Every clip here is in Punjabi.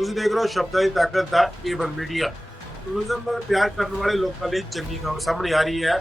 ਤੁਸੀਂ ਦੇਖ ਰਹੇ ਹੋ ਸ਼ਬਦਾਂ ਦੀ ਤਾਕਤ ਦਾ ਏਵਨ ਮੀਡੀਆ ਟੂਰਿਜ਼ਮ ਨਾਲ ਪਿਆਰ ਕਰਨ ਵਾਲੇ ਲੋਕਾਂ ਲਈ ਚੰਗੀ ਖਬਰ ਸਾਹਮਣੇ ਆ ਰਹੀ ਹੈ।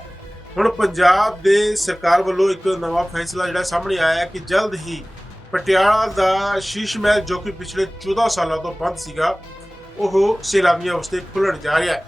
ਹੁਣ ਪੰਜਾਬ ਦੇ ਸਰਕਾਰ ਵੱਲੋਂ ਇੱਕ ਨਵਾਂ ਫੈਸਲਾ ਜਿਹੜਾ ਸਾਹਮਣੇ ਆਇਆ ਹੈ ਕਿ ਜਲਦ ਹੀ ਪਟਿਆਲਾ ਦਾ ਸ਼ੀਸ਼ ਮਹਿਲ, ਜੋ ਕਿ ਪਿਛਲੇ 14 ਸਾਲਾਂ ਤੋਂ ਬੰਦ ਸੀਗਾ, ਉਹ ਸੈਲਾਨੀਆਂ ਵਾਸਤੇ ਖੁੱਲਣ ਜਾ ਰਿਹਾ ਹੈ।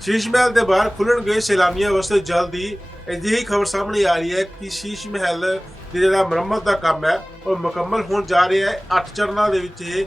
ਸ਼ੀਸ਼ ਮਹਿਲ ਦੇ ਬਾਹਰ ਖੁੱਲਣ ਗਏ ਸੈਲਾਨੀਆਂ ਵਾਸਤੇ ਜਲਦ ਹੀ ਅਜਿਹੀ ਖਬਰ ਸਾਹਮਣੇ ਆ ਰਹੀ ਹੈ ਕਿ ਸ਼ੀਸ਼ ਮਹਿਲ ਦੇ ਜਿਹੜਾ ਮੁਰੰਮਤ ਦਾ ਕੰਮ ਹੈ, ਉਹ ਮੁਕੰਮਲ ਹੋਣ ਜਾ ਰਿਹਾ ਹੈ। 8 ਚਰਨਾਂ ਦੇ ਵਿੱਚ ਇਹ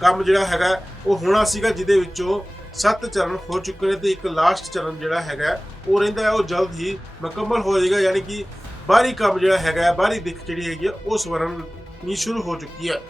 ਕੰਮ ਜਿਹੜਾ ਹੈਗਾ ਉਹ ਹੋਣਾ ਸੀਗਾ ਜਿਹਦੇ ਵਿੱਚੋਂ ਸੱਤ ਚਰਨ ਹੋ ਚੁੱਕੇ ਨੇ ਤੇ ਇੱਕ ਲਾਸਟ ਚਰਨ ਜਿਹੜਾ ਹੈਗਾ ਉਹ ਰਹਿੰਦਾ ਹੈ ਉਹ ਜਲਦ ਹੀ ਮੁਕੰਮਲ ਹੋ ਜਾਏਗਾ ਯਾਨੀ ਕਿ ਬਾਹਰੀ ਕੰਮ ਜਿਹੜਾ ਹੈਗਾ ਬਾਹਰੀ ਦਿੱਖ ਜਿਹੜੀ ਹੈਗੀ ਹੈ, ਉਹ ਸਵਰਨ ਨੀ ਸ਼ੁਰੂ ਹੋ ਚੁੱਕੀ ਹੈ।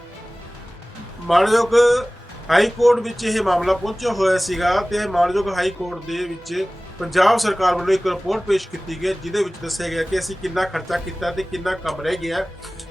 ਮਾਨਯੋਗ ਹਾਈ ਕੋਰਟ ਵਿੱਚ ਇਹ ਮਾਮਲਾ ਪਹੁੰਚਿਆ ਹੋਇਆ ਸੀਗਾ ਤੇ ਮਾਨਯੋਗ ਹਾਈ ਕੋਰਟ ਦੇ ਵਿੱਚ ਪੰਜਾਬ ਸਰਕਾਰ ਵੱਲੋਂ ਇੱਕ ਰਿਪੋਰਟ ਪੇਸ਼ ਕੀਤੀ ਗਈ ਜਿਹਦੇ ਵਿੱਚ ਦੱਸਿਆ ਗਿਆ ਕਿ ਅਸੀਂ ਕਿੰਨਾ ਖਰਚਾ ਕੀਤਾ ਤੇ ਕਿੰਨਾ ਕੰਮ ਰਹਿ ਗਿਆ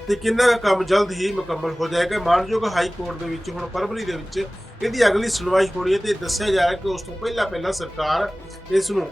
ਤੇ ਕਿੰਨਾ ਕੁ ਕੰਮ ਜਲਦ ਹੀ ਮੁਕੰਮਲ ਹੋ ਜਾਏਗਾ। ਮਾਨਯੋਗ ਹਾਈ ਕੋਰਟ ਦੇ ਵਿੱਚ ਹੁਣ ਫਰਵਰੀ ਦੇ ਵਿੱਚ ਇਹਦੀ ਅਗਲੀ ਸੁਣਵਾਈ ਹੋਣੀ ਹੈ ਤੇ ਦੱਸਿਆ ਜਾ ਰਿਹਾ ਕਿ ਉਸ ਤੋਂ ਪਹਿਲਾਂ ਪਹਿਲਾਂ ਸਰਕਾਰ ਇਸ ਨੂੰ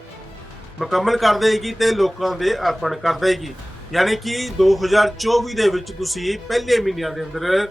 ਮੁਕੰਮਲ ਕਰ ਦੇਗੀ ਤੇ ਲੋਕਾਂ ਦੇ ਅਰਪਣ ਕਰ ਦੇਗੀ ਯਾਨੀ ਕਿ 2024 ਦੇ ਵਿੱਚ ਤੁਸੀਂ ਪਹਿਲੇ ਮਹੀਨਿਆਂ ਦੇ ਅੰਦਰ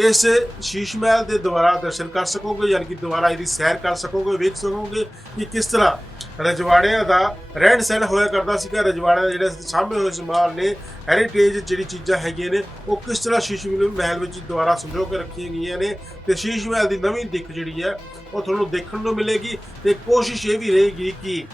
ਇਸ ਸ਼ੀਸ਼ ਮਹਿਲ ਦੇ ਦੁਆਰਾ ਦਰਸ਼ਨ ਕਰ ਸਕੋਗੇ, ਯਾਨੀ ਕਿ ਦੁਆਰਾ ਇਹਦੀ ਸੈਰ ਕਰ ਸਕੋਗੇ, ਵੇਖ ਸਕੋਗੇ ਕਿ ਕਿਸ ਤਰ੍ਹਾਂ ਰਜਵਾੜਿਆਂ ਦਾ ਰਹਿਣ ਸਹਿਣ ਹੋਇਆ ਕਰਦਾ ਸੀਗਾ। ਰਜਵਾੜਿਆਂ ਦੇ ਜਿਹੜੇ ਸਾਹਮਣੇ ਹੋਏ ਸਮਾਨ ਨੇ ਹੈਰੀਟੇਜ ਜਿਹੜੀ ਚੀਜ਼ਾਂ ਹੈਗੀਆਂ ਨੇ, ਉਹ ਕਿਸ ਤਰ੍ਹਾਂ ਸ਼ੀਸ਼ ਮਹਿਲ ਵਿੱਚ ਦੁਆਰਾ ਸੰਜੋ ਕੇ ਰੱਖੀਆਂ ਗਈਆਂ ਨੇ ਤੇ ਸ਼ੀਸ਼ ਮਹਿਲ ਦੀ ਨਵੀਂ ਦਿੱਖ ਜਿਹੜੀ ਹੈ, ਉਹ ਤੁਹਾਨੂੰ ਦੇਖਣ ਨੂੰ ਮਿਲੇਗੀ ਤੇ ਕੋਸ਼ਿਸ਼ ਇਹ ਵੀ ਰਹੇਗੀ ਕਿ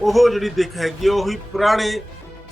ਉਹ ਜਿਹੜੀ ਦਿੱਖ ਹੈਗੀ ਉਹੀ ਪੁਰਾਣੇ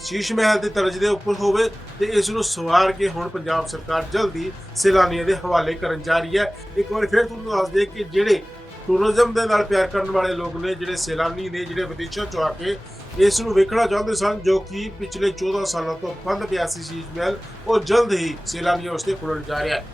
ਸ਼ੀਸ਼ ਮਹਿਲ ਦੇ ਤਰਜ ਦੇ ਉੱਪਰ ਹੋਵੇ ਤੇ ਇਸ ਨੂੰ ਸਵਾਰ ਕੇ ਹੁਣ ਪੰਜਾਬ ਸਰਕਾਰ ਜਲਦੀ ਸੈਲਾਨੀਆਂ ਦੇ ਹਵਾਲੇ ਕਰਨ ਜਾ ਰਹੀ ਹੈ। ਇੱਕ ਵਾਰ ਫਿਰ ਤੁਹਾਨੂੰ ਦੱਸ ਦਈਏ ਕਿ ਜਿਹੜੇ ਟੂਰਿਜ਼ਮ ਦੇ ਨਾਲ ਪਿਆਰ ਕਰਨ ਵਾਲੇ ਲੋਕ ਨੇ, ਜਿਹੜੇ ਸੈਲਾਨੀ ਨੇ, ਜਿਹੜੇ ਵਿਦੇਸ਼ਾਂ ਚੋਂ ਆ ਕੇ ਇਸ ਨੂੰ ਵੇਖਣਾ ਚਾਹੁੰਦੇ ਸਨ, ਜੋ ਕਿ ਪਿਛਲੇ 14 ਸਾਲਾਂ ਤੋਂ ਬੰਦ ਪਿਆ ਸੀ ਸ਼ੀਸ਼ ਮਹਿਲ, ਉਹ ਜਲਦ ਹੀ ਸੈਲਾਨੀਆਂ ਵਾਸਤੇ ਖੁੱਲਣ ਜਾ ਰਿਹਾ ਹੈ।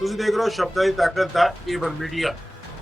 ਤੁਸੀਂ ਦੇਖ ਰਹੇ ਹੋ ਸ਼ਬਦਾਂ ਦੀ ਤਾਕਤ ਦਾ ਏਵਨ ਮੀਡੀਆ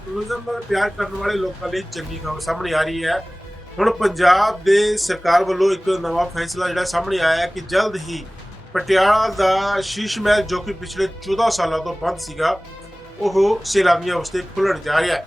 ਟੂਰਿਜ਼ਮ ਨਾਲ ਪਿਆਰ ਕਰਨ ਵਾਲੇ ਲੋਕਾਂ ਲਈ ਚੰਗੀ ਖਬਰ ਸਾਹਮਣੇ ਆ ਰਹੀ ਹੈ। ਹੁਣ ਪੰਜਾਬ ਦੇ ਸਰਕਾਰ ਵੱਲੋਂ ਇੱਕ ਨਵਾਂ ਫੈਸਲਾ ਜਿਹੜਾ ਸਾਹਮਣੇ ਆਇਆ ਕਿ ਜਲਦ ਹੀ ਪਟਿਆਲਾ ਦਾ ਸ਼ੀਸ਼ ਮਹਿਲ, ਜੋ ਕਿ ਪਿਛਲੇ 14 ਸਾਲਾਂ ਤੋਂ ਬੰਦ ਸੀਗਾ, ਉਹ ਸੈਲਾਨੀਆਂ ਵਾਸਤੇ ਖੁੱਲਣ ਜਾ ਰਿਹਾ ਹੈ।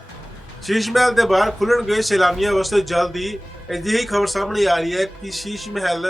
ਸ਼ੀਸ਼ ਮਹਿਲ ਦੇ ਬਾਹਰ ਖੁੱਲਣ ਗਏ ਸੈਲਾਨੀਆਂ ਵਾਸਤੇ ਜਲਦ ਹੀ ਅਜਿਹੀ ਖਬਰ ਸਾਹਮਣੇ ਆ ਰਹੀ ਹੈ ਕਿ ਸ਼ੀਸ਼ ਮਹਿਲ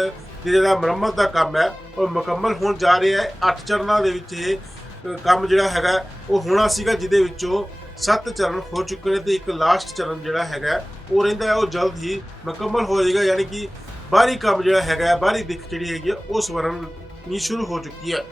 ਦੇ ਜਿਹੜਾ ਮੁਰੰਮਤ ਦਾ ਕੰਮ ਹੈ, ਉਹ ਮੁਕੰਮਲ ਹੋਣ ਜਾ ਰਿਹਾ ਹੈ। 8 ਚਰਨਾਂ ਦੇ ਵਿੱਚ ਇਹ ਕੰਮ ਜਿਹੜਾ ਹੈਗਾ, ਉਹ ਹੋਣਾ ਸੀਗਾ, ਜਿਹਦੇ ਵਿੱਚੋਂ ਸੱਤ ਚਰਨ ਹੋ ਚੁੱਕੇ ਨੇ ਤੇ ਇੱਕ ਲਾਸਟ ਚਰਨ ਜਿਹੜਾ ਹੈਗਾ ਉਹ ਰਹਿੰਦਾ ਹੈ ਉਹ ਜਲਦ ਹੀ ਮੁਕੰਮਲ ਹੋ ਜਾਏਗਾ ਯਾਨੀ ਕਿ ਬਾਹਰੀ ਕੰਮ ਜਿਹੜਾ ਹੈਗਾ ਬਾਹਰੀ ਦਿੱਖ ਜਿਹੜੀ ਹੈਗੀ ਹੈ, ਉਹ ਸਵਰਨ ਨੀ ਸ਼ੁਰੂ ਹੋ ਚੁੱਕੀ ਹੈ।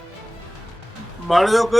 ਮਾਨਯੋਗ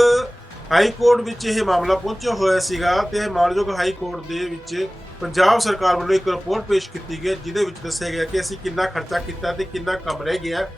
ਹਾਈ ਕੋਰਟ ਵਿੱਚ ਇਹ ਮਾਮਲਾ ਪਹੁੰਚਿਆ ਹੋਇਆ ਸੀਗਾ ਤੇ ਮਾਨਯੋਗ ਹਾਈ ਕੋਰਟ ਦੇ ਵਿੱਚ ਪੰਜਾਬ ਸਰਕਾਰ ਵੱਲੋਂ ਇੱਕ ਰਿਪੋਰਟ ਪੇਸ਼ ਕੀਤੀ ਗਈ ਜਿਹਦੇ ਵਿੱਚ ਦੱਸਿਆ ਗਿਆ ਕਿ ਅਸੀਂ ਕਿੰਨਾ ਖਰਚਾ ਕੀਤਾ ਤੇ ਕਿੰਨਾ ਕੰਮ ਰਹਿ ਗਿਆ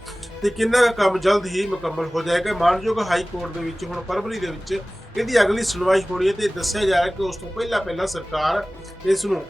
ਤੇ ਕਿੰਨਾ ਕੁ ਕੰਮ ਜਲਦ ਹੀ ਮੁਕੰਮਲ ਹੋ ਜਾਏਗਾ। ਮਾਨਯੋਗ ਹਾਈ ਕੋਰਟ ਦੇ ਵਿੱਚ ਹੁਣ ਫਰਵਰੀ ਦੇ ਵਿੱਚ ਇਹਦੀ ਅਗਲੀ ਸੁਣਵਾਈ ਹੋਣੀ ਹੈ ਤੇ ਦੱਸਿਆ ਜਾ ਰਿਹਾ ਕਿ ਉਸ ਤੋਂ ਪਹਿਲਾਂ ਪਹਿਲਾਂ ਸਰਕਾਰ ਇਸ ਨੂੰ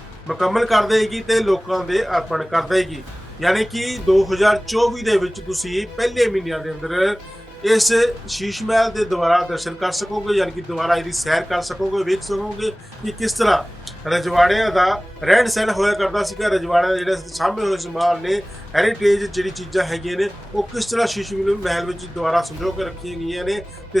ਮੁਕੰਮਲ ਕਰ ਦੇਗੀ ਤੇ ਲੋਕਾਂ ਦੇ ਅਰਪਣ ਕਰ ਦੇਗੀ ਯਾਨੀ ਕਿ 2024 ਦੇ ਵਿੱਚ ਤੁਸੀਂ ਪਹਿਲੇ ਮਹੀਨਿਆਂ ਦੇ ਅੰਦਰ ਇਸ ਸ਼ੀਸ਼ ਮਹਿਲ ਦੇ ਦੁਆਰਾ ਦਰਸ਼ਨ ਕਰ ਸਕੋਗੇ, ਯਾਨੀ ਕਿ ਦੁਆਰਾ ਇਹਦੀ ਸੈਰ ਕਰ ਸਕੋਗੇ, ਵੇਖ ਸਕੋਗੇ ਕਿ ਕਿਸ ਤਰ੍ਹਾਂ ਰਜਵਾੜਿਆਂ ਦਾ ਰਹਿਣ ਸਹਿਣ ਹੋਇਆ ਕਰਦਾ ਸੀਗਾ। ਰਜਵਾੜਿਆਂ ਦੇ ਜਿਹੜੇ ਸਾਹਮਣੇ ਹੋਏ ਸਮਾਨ ਨੇ ਹੈਰੀਟੇਜ ਜਿਹੜੀ ਚੀਜ਼ਾਂ ਹੈਗੀਆਂ ਨੇ, ਉਹ ਕਿਸ ਤਰ੍ਹਾਂ ਸ਼ੀਸ਼ ਮਹਿਲ ਵਿੱਚ ਦੁਆਰਾ ਸੰਜੋ ਕੇ ਰੱਖੀਆਂ ਗਈਆਂ ਨੇ ਤੇ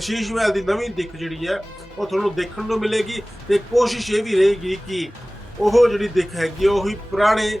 ਸ਼ੀਸ਼ ਮਹਿਲ ਦੀ ਨਵੀਂ ਦਿੱਖ ਜਿਹੜੀ ਹੈ, ਉਹ ਤੁਹਾਨੂੰ ਦੇਖਣ ਨੂੰ ਮਿਲੇਗੀ ਤੇ ਕੋਸ਼ਿਸ਼ ਇਹ ਵੀ ਰਹੇਗੀ ਕਿ ਉਹ ਜਿਹੜੀ ਦਿੱਖ ਹੈਗੀ ਉਹੀ ਪੁਰਾਣੇ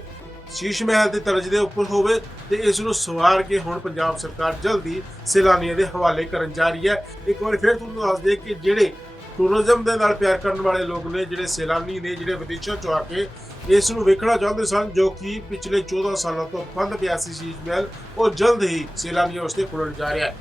ਸ਼ੀਸ਼ ਮਹਿਲ ਦੇ ਤਰਜ ਦੇ ਉੱਪਰ ਹੋਵੇ ਤੇ ਇਸ ਨੂੰ ਸਵਾਰ ਕੇ ਹੁਣ ਪੰਜਾਬ ਸਰਕਾਰ ਜਲਦੀ ਸੈਲਾਨੀਆਂ ਦੇ ਹਵਾਲੇ ਕਰਨ ਜਾ ਰਹੀ ਹੈ। ਇੱਕ ਵਾਰ ਫਿਰ ਤੁਹਾਨੂੰ ਦੱਸ ਦਈਏ ਕਿ ਜਿਹੜੇ ਟੂਰਿਜ਼ਮ ਦੇ ਨਾਲ ਪਿਆਰ ਕਰਨ ਵਾਲੇ ਲੋਕ ਨੇ, ਜਿਹੜੇ ਸੈਲਾਨੀ ਨੇ, ਜਿਹੜੇ ਵਿਦੇਸ਼ਾਂ ਚੋਂ ਆ ਕੇ ਇਸ ਨੂੰ ਵੇਖਣਾ ਚਾਹੁੰਦੇ ਸਨ, ਜੋ ਕਿ ਪਿਛਲੇ 14 ਸਾਲਾਂ ਤੋਂ ਬੰਦ ਪਿਆ ਸੀ ਸ਼ੀਸ਼ ਮਹਿਲ, ਉਹ ਜਲਦ ਹੀ ਸੈਲਾਨੀਆਂ ਵਾਸਤੇ ਖੁੱਲਣ ਜਾ ਰਿਹਾ ਹੈ।